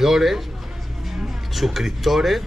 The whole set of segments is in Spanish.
seguidores, suscriptores,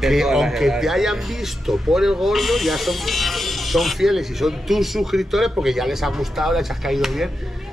que aunque te hayan visto por el gordo, ya son, son fieles y son tus suscriptores porque ya les ha gustado, les has caído bien.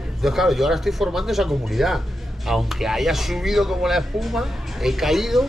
Entonces, claro, yo ahora estoy formando esa comunidad. Aunque haya subido como la espuma, he caído,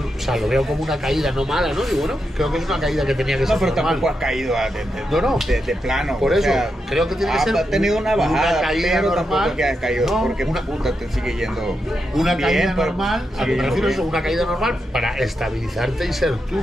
o sea, lo veo como una caída no mala, ¿no? Y bueno, creo que es una caída que tenía que ser No, pero normal. tampoco has caído de, de- No, no. de, de plano. Por eso, sea, creo que tiene que ha- ser Ha tenido una una bajada, caída pero normal. tampoco que caído. No, porque una- puta te sigue yendo. Una bien, caída pero normal, a me yendo refiero eso, una caída normal para estabilizarte y ser tú.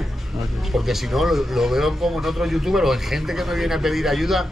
Porque si no, lo, lo veo como en otros youtubers o en gente que me viene a pedir ayuda.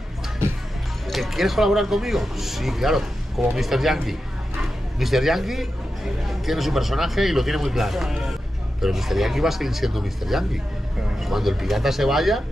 ¿Que ¿Quieres colaborar conmigo? Sí, claro, como Mr. Yankee. Mr. Yankee tiene su personaje y lo tiene muy claro. Pero Mr. Yankee va a seguir siendo Mr. Yankee. Cuando el pirata se vaya,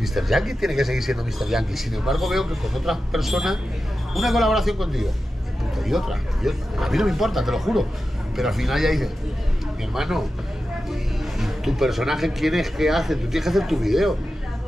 Mr. Yankee tiene que seguir siendo Mr. Yankee. Sin embargo, veo que con otras personas, una colaboración contigo, y otra, y otra. A mí no me importa, te lo juro. Pero al final ya dices, mi hermano, ¿y tu personaje quién es que hace? Tú tienes que hacer tu video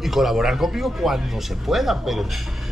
y colaborar conmigo cuando se pueda, pero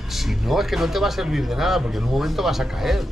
si no es que no te va a servir de nada, porque en un momento vas a caer.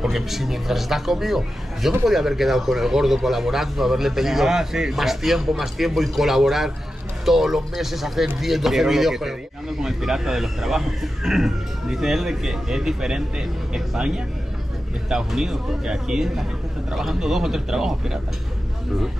Porque si mientras estás conmigo, yo me podía haber quedado con el gordo colaborando, haberle pedido Ah, sí, más tiempo, más tiempo y colaborar todos los meses, hacer 10, 12 Vieron lo vídeos con el con el pirata de los trabajos. Dice él de que es diferente España de Estados Unidos, porque aquí la gente está trabajando dos o tres trabajos piratas.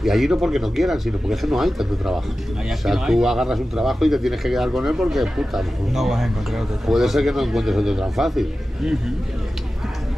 Y allí no porque no quieran, sino porque es que no hay tanto trabajo. Allá o sea, no tú hay. agarras un trabajo y te tienes que quedar con él porque, puta, No vas a encontrar otro puede ser que no encuentres otro tan fácil.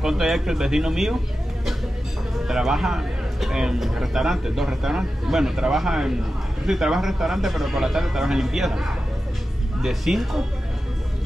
Conto ya que el vecino mío trabaja en restaurantes, dos restaurantes. Bueno, trabaja en. Sí, trabaja en restaurantes, pero por la tarde trabaja en limpieza. De 5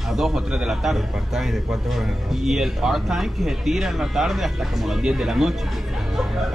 a 2 o 3 de la tarde. El part-time de 4 horas. Y el part-time que se tira en la tarde hasta como las 10 de la noche.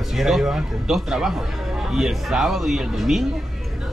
Así era dos, yo antes. dos trabajos. Y el sábado y el domingo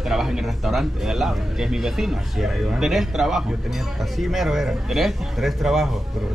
trabaja en el restaurante de al lado, que es mi vecino. Así era yo antes. Tres trabajos. Yo tenía, así mero era. Tres. Tres trabajos, pero,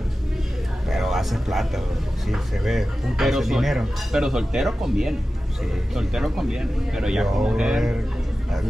pero haces plata, bro. sí, se ve. Puta, Pero, sol- dinero. pero soltero conviene. Sí. Soltero conviene. Pero ya yo, como mujer.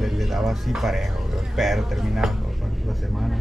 le, le daba así parejo, bro, pero terminando la semana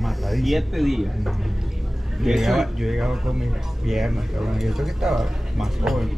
matadísimo. Siete días. Yo llegaba, yo llegaba con mis piernas, cabrón. Yo creo que estaba más joven,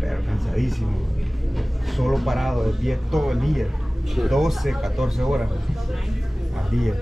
pero cansadísimo. Solo parado de pie todo el día. 12, 14 horas al día.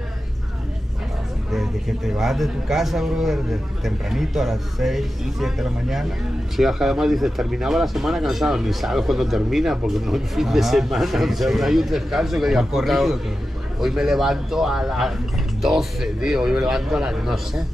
Desde que te vas de tu casa, brother, de tempranito a las 6, 7 de la mañana. Sí, es además dices, terminaba la semana cansado, ni sabes cuándo termina, porque no hay fin de semana, sí, o sea, sí. no hay un descanso que digas, corrido, "Puta, que- hoy me levanto a las 12, tío, hoy me levanto a las, no sé.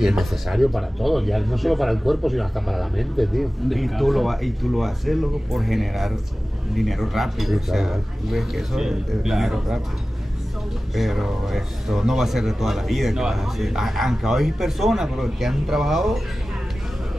Y es necesario para todo, ya no solo para el cuerpo, sino hasta para la mente, tío. Y tú, lo, y tú lo haces, loco, por generar dinero rápido. Sí, o sea, claro. tú ves que eso Sí, es, es claro. dinero rápido. Pero esto no va a ser de toda la vida. que No, vas a Aunque hay personas bro, que han trabajado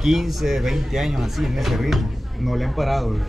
15, 20 años así, en ese ritmo. No le han parado. bro.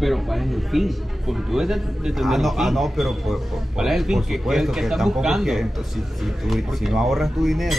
Pero ¿cuál es el fin? Porque tú debes de, de Ah, no, fin. ah, no, pero por, por, ¿Cuál es el fin? por ¿Qué- supuesto qué- qué que estás tampoco buscando? que entonces, si, si, tú- si no ahorras tu dinero,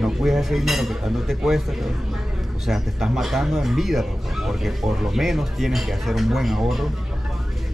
no cuidas ese dinero que tanto te cuesta, o sea, te estás matando en vida, bro, porque por lo menos tienes que hacer un buen ahorro.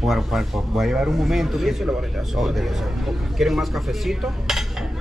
Para, para- para- va a llevar un momento que... Díselo, ahorita, Oh, de- ¿Quieren más cafecito?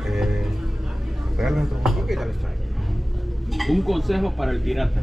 eh. Un consejo para el pirata.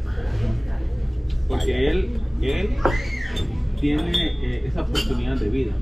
Porque él, él tiene eh, esa oportunidad de vida.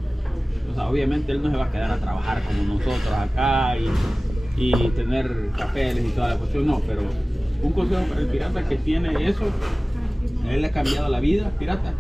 O sea, obviamente él no se va a quedar a trabajar como nosotros acá y, y tener papeles y toda la cuestión, no, pero un consejo para el pirata que tiene eso, a él le ha cambiado la vida, pirata,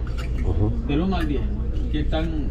del 1 al 10. ¿Qué tan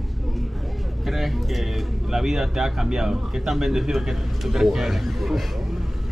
crees que la vida te ha cambiado? ¿Qué tan bendecido que tú crees que eres?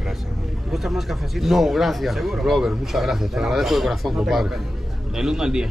Gracias. ¿Te gusta más cafecito? No, gracias, ¿Seguro? Robert, muchas gracias, te lo agradezco de corazón, No compadre. Del 1 al 10.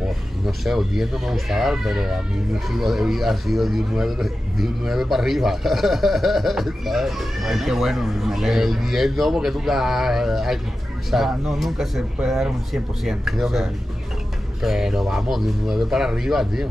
Oh, no sé, hoy 10 no me gusta dar, pero a mí mi giro de vida ha sido de un 9, de un 9 para arriba. Ay, qué bueno, me alegro. El 10 no, porque nunca hay. o sea, Ah, no, nunca se puede dar un 100%. creo o sea, que. Pero vamos, de un 9 para arriba, tío.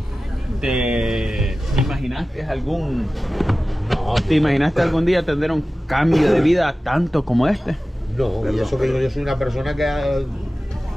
¿Te imaginaste algún No, ¿Te imaginaste algún día tener un cambio de vida tanto como este? No, y eso que yo, yo soy una persona que ha,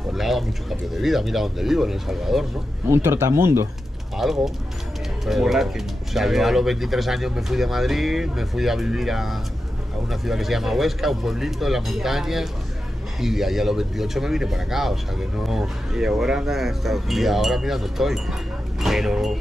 pues, le ha dado muchos cambios de vida. Mira dónde vivo, en El Salvador, ¿no? Un trotamundo. Algo. Pero, Volátil. O sea, yo a los 23 años me fui de Madrid, me fui a vivir a, a una ciudad que se llama Huesca, un pueblito en la montaña. Y de ahí a los 28 me vine para acá, o sea que no. Y ahora anda en Estados Y Unidos. ahora mira dónde estoy. Pero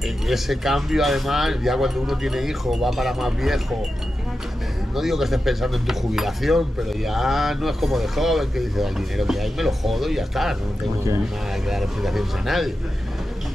en ese cambio, además, ya cuando uno tiene hijos, va para más viejo. eh, No digo que estés pensando en tu jubilación, pero ya no es como de joven que dice el dinero que hay, me lo jodo y ya está. No tengo Ok. nada que dar explicaciones a nadie.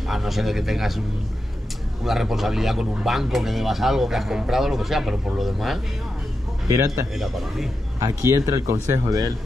A no ser de que tengas un- una responsabilidad con un banco, que debas algo, que has comprado, lo que sea, pero por lo demás, Pirata, era para mí. aquí entra el consejo de él.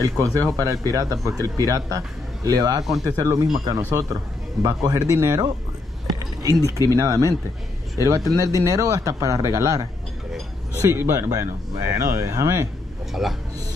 El consejo para el pirata, porque el pirata le va a acontecer lo mismo que a nosotros. Va a coger dinero indiscriminadamente. Él va a tener dinero hasta para regalar. Sí, bueno, bueno, bueno, déjame. Ojalá.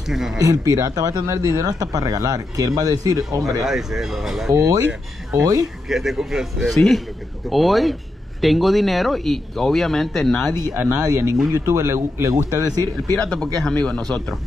El pirata va a tener dinero hasta para regalar. Que él va a decir, hombre, Ojalá, dice él, ojalá hoy, hoy, Que te eh, sí, lo que tú hoy tengo dinero y obviamente nadie, a nadie, a ningún youtuber le gusta decir el pirata porque es amigo de nosotros.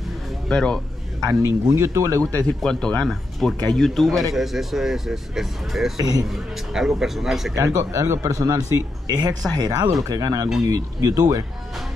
Pero a ningún youtuber le gusta decir cuánto gana. Porque hay No, youtubers, eso es, eso es, es, es- es un- algo personal secreto. algo, algo personal, sí, es exagerado lo que gana algún youtuber.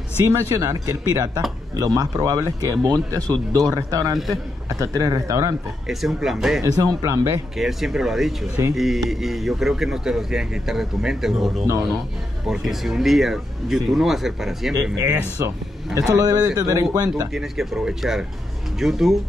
Sin mencionar que el pirata, lo más probable es que monte sus dos restaurantes hasta tres restaurantes. Ese es un plan B. Ese es un plan B. Que él siempre lo ha dicho. Sí. Y, y yo creo que no te lo tienen que quitar de tu mente, No, bro. no. No, no. Porque si un día YouTube Sí. no va a ser para siempre. ¿me Eh? Eso. Ajá, Esto lo debe de tener tú- en cuenta. Tú tienes que aprovechar YouTube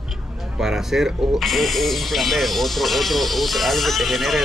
para hacer o- o- o un plan B, otro, otro, otro, algo que te genere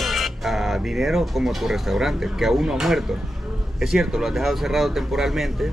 ah, dinero como tu restaurante, que aún no ha muerto. Es cierto, lo has dejado cerrado temporalmente,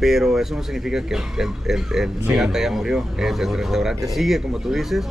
pero eso no significa que el, el, el- el No, pirata ya murió. Es- el restaurante sigue, como tú dices,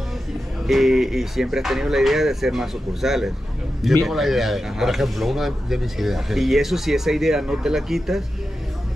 y, y siempre has tenido la idea de hacer más sucursales. Yo tengo la idea de, por ejemplo, una de, de mis ideas. Y eso si esa idea no te la quitas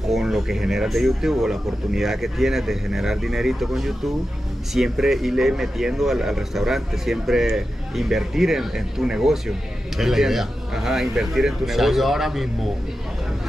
con lo que generas de YouTube o la oportunidad que tienes de generar dinerito con YouTube, siempre irle metiendo al, al restaurante, siempre invertir en, en tu negocio. Es la ¿entiendes? idea. Ajá, invertir en tu O sea, negocio. yo ahora mismo,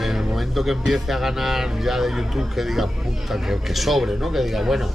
en el momento que empiece a ganar ya de YouTube, que diga, puta, que, que sobre, ¿no? Que diga, bueno,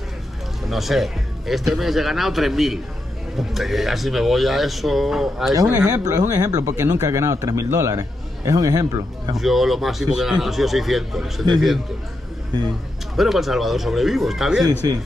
no sé, este mes he ganado 3.000. Puta, yo ya si me voy a eso... A Es un ejemplo, es un ejemplo, porque nunca ha ganado 3 mil dólares. Es un ejemplo. Yo lo máximo que he ganado ha sido 600, 700. Sí, Pero para El Salvador sobrevivo, está sí, bien. sí.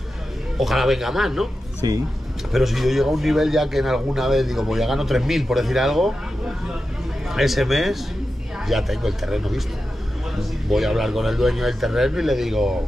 Ojalá venga más, ¿no? sí. Pero si yo llego a un nivel ya que en alguna vez digo, pues ya gano 3.000 por decir algo, ese mes ya tengo el terreno visto. Voy a hablar con el dueño del terreno y le digo,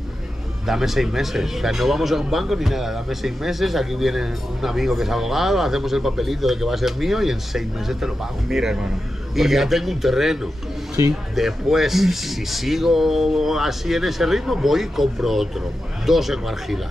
dame seis meses. O sea, no vamos a un banco ni nada, dame seis meses. Aquí viene un amigo que es abogado, hacemos el papelito de que va a ser mío y en seis meses te lo pago. Mira, hermano. Y porque- ya tengo un terreno. Sí. Después, si sigo así en ese ritmo, voy y compro otro. Dos en Margila.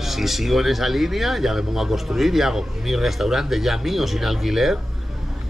Si sigo en esa línea, ya me pongo a construir y hago mi restaurante ya mío, sin alquiler,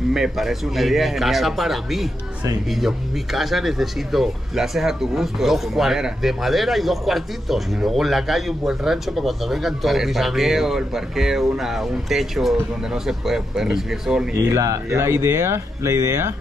me parece una y idea mi genial. casa para mí. Sí. Y yo en mi casa necesito La haces a tu gusto, a dos tu cuar- manera. de madera y dos cuartitos. Y luego en la calle un buen rancho para cuando vengan todos el mis parqueo, amigos. el parqueo, una, un techo donde no se puede, puede recibir sol ni Y la, ni la idea, la idea,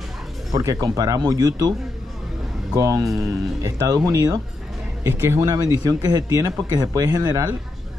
porque comparamos YouTube con Estados Unidos, es que es una bendición que se tiene porque se puede generar,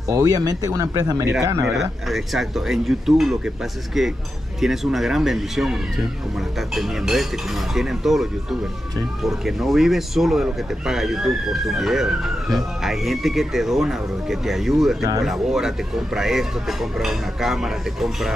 obviamente, en una empresa americana, Mira, mira, ¿verdad? Exacto, en YouTube lo que pasa es que tienes una gran bendición, Sí. como la estás teniendo este, como la tienen todos los youtubers, Sí. porque no vives solo de lo que te paga YouTube por tus videos. Sí. Hay gente que te dona, bro, que te ayuda, te Claro. colabora, te compra esto, te compra una cámara, te compra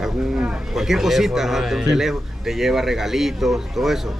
algún cualquier teléfono, cosita, eh. un teléfono, te lleva regalitos, todo eso.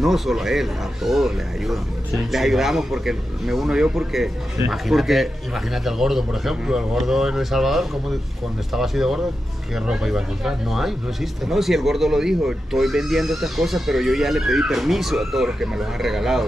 No solo a él, a todos les ayudan. Sí, les sí. ayudamos porque me uno yo porque Imagínate, porque imagínate el gordo, por ejemplo, el gordo en El Salvador, como cuando estaba así de gordo, ¿qué ropa iba a encontrar? No hay, no existe. No, si el gordo lo dijo, estoy vendiendo estas cosas, pero yo ya le pedí permiso a todos los que me los han regalado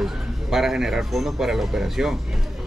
para generar fondos para la operación.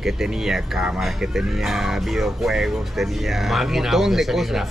Que tenía cámaras, que tenía videojuegos, tenía un Máquinas montón de de cosas.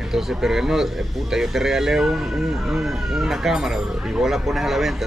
Entonces, pero él no, eh, puta, yo te regalé un- un- un- una cámara bro, y vos la pones a la venta.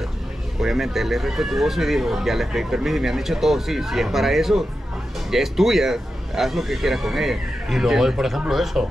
Obviamente él es respetuoso y dijo, ya les pedí permiso y me han dicho todos, sí, si es para eso, ya es tuya, haz lo que quieras con ella. Y luego, por ejemplo, eso,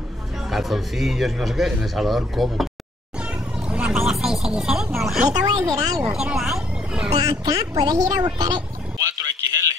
calzoncillos y no sé qué, en El Salvador, ¿cómo? una talla 6XL, no la hay. Yo te voy a decir algo, que no la hay. Acá puedes ir a buscar 4XL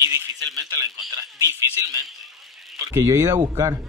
y difícilmente la encontrás, difícilmente. Porque yo he ido a buscar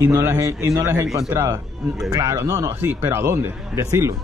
y no las he, y no las he. ¿no? He Claro, no, no, sí, pero ¿a dónde? Decirlo.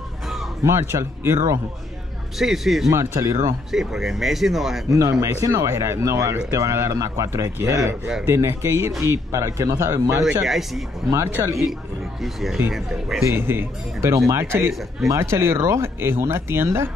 Marshall y rojo. Sí, sí, sí. Marshall y Ro. Sí, porque en Messi no vas a No, en Messi no, vas a ir a- no te van a dar una 4XL. Claro, claro. Tienes que ir y para el que no sabe, Pero de Marshall, que hay, sí. Marshall Aquí, y porque aquí sí hay sí, gente huesa. sí, sí. Entonces, Pero Marshall, y- Marshall y Ross es una tienda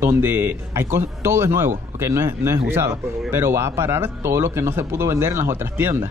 donde hay cosas, todo es nuevo, ok, no es, no es Sí, usado, no, pues, pero va a parar todo lo que no se pudo vender en las otras tiendas.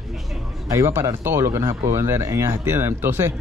Ahí va a parar todo lo que no se pudo vender en esas tiendas. Entonces,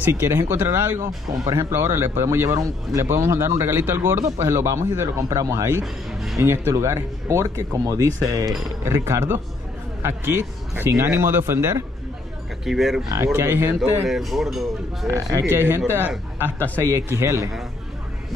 si quieres encontrar algo, como por ejemplo ahora le podemos llevar un, le podemos mandar un regalito al gordo, pues lo vamos y te lo compramos ahí, en estos lugares. Porque como dice Ricardo, aquí, Aquí sin hay- ánimo de ofender, Aquí ver Aquí hay el gente- doble del gordo. o sea, sí, aquí hay gente normal. hasta 6XL. Ajá.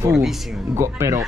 Uh, Gordísimo. go- pero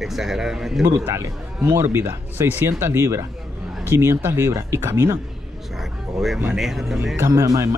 Exageradamente. brutales, mórbida, 600 libras, 500 libras y caminan. O sea, obvio, maneja también.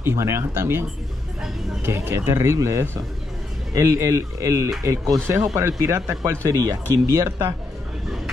Y manejan también. Qué, qué terrible eso. El, el, el, el consejo para el pirata, ¿cuál sería? Que invierta,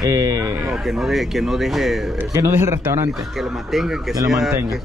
eh, No, que no, de, que no deje. que no deje el restaurante. Que lo mantengan, que, Que lo sea- mantenga.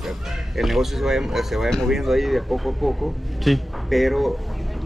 que el negocio se vaya, se vaya moviendo ahí de poco a poco. Sí. Pero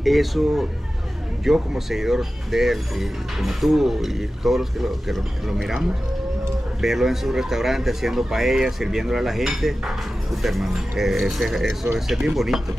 eso, yo como seguidor de él, y como tú y todos los que lo, que lo, que lo miramos, verlo en su restaurante haciendo paella, sirviéndole a la gente, puta hermano, eh, ese- eso, es bien bonito.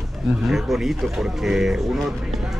Es bonito porque uno,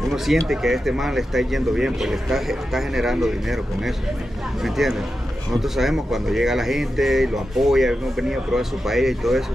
uno siente que a este man le está yendo bien, pues le está, está generando dinero con eso. ¿Me entiendes? Nosotros sabemos cuando llega la gente y lo apoya, hemos venido a probar su paella y todo eso,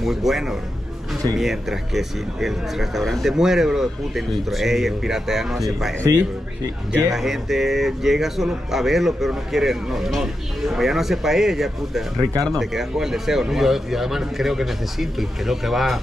muy bueno, bro. Sí. Mientras que si el restaurante muere, bro, de puta, y nosotros, sí, ey, el pirata ya no Sí. hace paella. Sí, bro". sí. Ya Yeah. la gente llega solo a verlo, pero no quiere, no, no, como ya no hace paella, ya puta. Ricardo. Te quedas con el deseo, ¿no? Yo, y además creo que necesito y creo que va.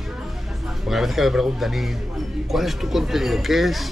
Porque a veces que me preguntan, ¿y cuál es tu contenido? ¿Qué es?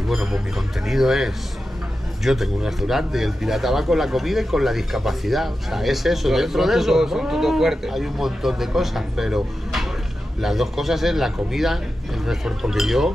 Y bueno, pues mi contenido es. Yo tengo un restaurante y el pirata va con la comida y con la discapacidad. O sea, es eso. Dentro son de eso dos- son hay un montón de cosas, pero las dos cosas es la comida, el restaurante. Porque yo,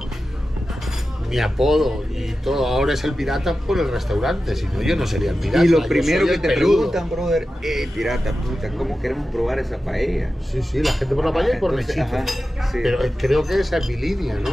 mi apodo y todo ahora es el pirata por el restaurante. Si no, yo no sería el pirata. Y lo primero que te peludo. preguntan, brother, hey, pirata, puta, ¿cómo queremos probar esa paella? Sí, sí, la gente por la paella y por Entonces, ajá, sí. Pero eh, creo que esa es mi línea, ¿no?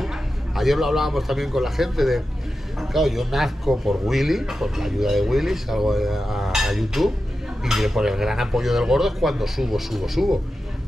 Ayer lo hablábamos también con la gente de. Claro, yo nazco por Willy, por la ayuda de Willy, salgo a, a YouTube y por el gran apoyo del gordo es cuando subo, subo, subo.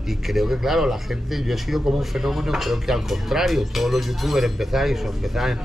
Y creo que, claro, la gente, yo he sido como un fenómeno, creo que al contrario, todos los youtubers empezáis o empezáis,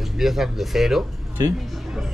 empiezan de cero, Sí.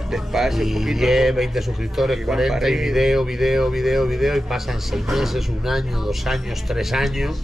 Despacio, y poquito. 10, 20 suscriptores, Y van 40 para y video, video, video, video y pasan 6 meses, un año, dos años, tres años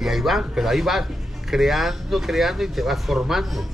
y ahí van, pero ahí vas creando, creando y te vas formando.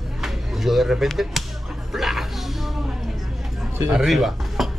Yo de repente, ¡plas! Sí, arriba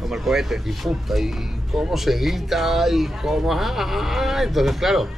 Como el cohete. y puta, y cómo se edita y cómo... ah, ah, ah. Entonces, claro,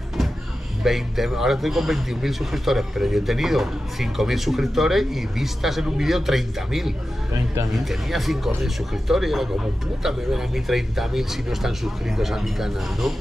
20, ahora estoy con 21.000 suscriptores, pero yo he tenido 5.000 suscriptores y vistas en un vídeo 30.000. 30 Y tenía 5.000 suscriptores y era como, puta, me ven a mí 30.000 si no están suscritos a mi canal, ¿no?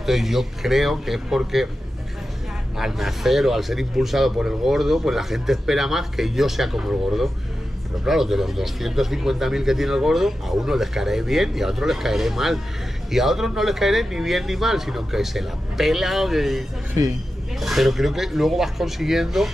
Entonces yo creo que es porque al nacer o al ser impulsado por el gordo, pues la gente espera más que yo sea como el gordo. Pero claro, de los 250.000 que tiene el gordo, a uno les caeré bien y a otros les caeré mal. Y a otros no les caeré ni bien ni mal, sino que se la pela. que- Sí. Pero creo que luego vas consiguiendo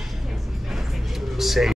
seguir